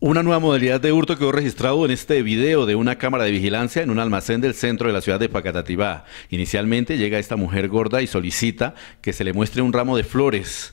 Una nueva modalidad de hurto quedó registrado en este video de una cámara de vigilancia en un almacén del centro de la ciudad de Pacatativá. Inicialmente llega esta mujer gorda y solicita que se le muestre un ramo de flores.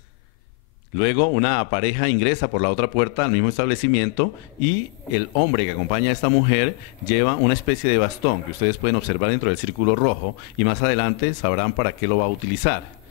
Luego una pareja ingresa por la otra puerta al mismo establecimiento y el hombre que acompaña a esta mujer lleva una especie de bastón que ustedes pueden observar dentro del círculo rojo y más adelante sabrán para qué lo va a utilizar.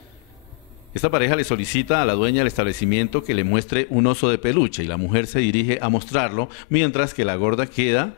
Esta pareja le solicita a la dueña del establecimiento que le muestre un oso de peluche y la mujer se dirige a mostrarlo, mientras que la gorda queda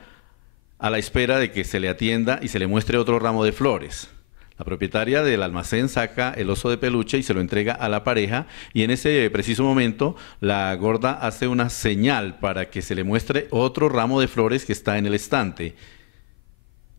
a la espera de que se le atienda y se le muestre otro ramo de flores. La propietaria del almacén saca el oso de peluche y se lo entrega a la pareja y en ese preciso momento la gorda hace una señal para que se le muestre otro ramo de flores que está en el estante.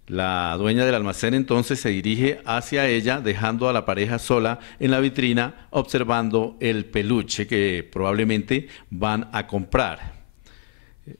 La dueña del almacén entonces se dirige hacia ella, dejando a la pareja sola en la vitrina, observando el peluche que probablemente van a comprar.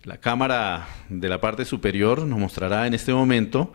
La cámara de la parte superior nos mostrará en este momento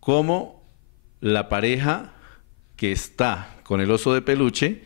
cómo la pareja que está con el oso de peluche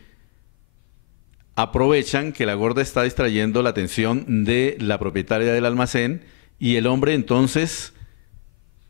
aprovechan que la gorda está distrayendo la atención de la propietaria del almacén y el hombre entonces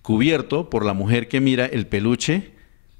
cubierto por la mujer que mira el peluche,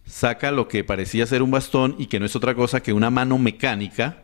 saca lo que parecía ser un bastón y que no es otra cosa que una mano mecánica,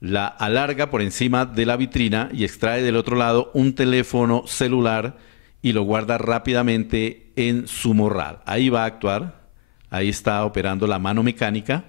la alarga por encima de la vitrina y extrae del otro lado un teléfono celular y lo guarda rápidamente en su morral. Ahí va a actuar, ahí está operando la mano mecánica,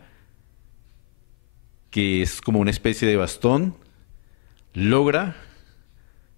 que es como una especie de bastón, logra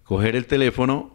coger el teléfono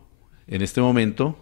en este momento,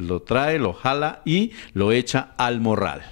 lo trae, lo jala y lo echa al morral.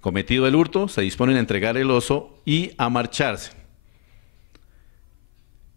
Cometido el hurto, se disponen a entregar el oso y a marcharse.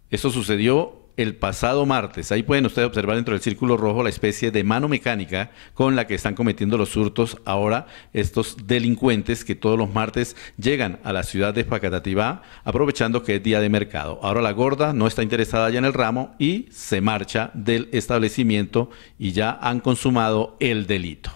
Eso sucedió el pasado martes. Ahí pueden ustedes observar dentro del círculo rojo la especie de mano mecánica con la que están cometiendo los hurtos ahora estos delincuentes que todos los martes llegan a la ciudad de Pacatativá aprovechando que es día de mercado. Ahora la gorda no está interesada ya en el ramo y se marcha del establecimiento y ya han consumado el delito.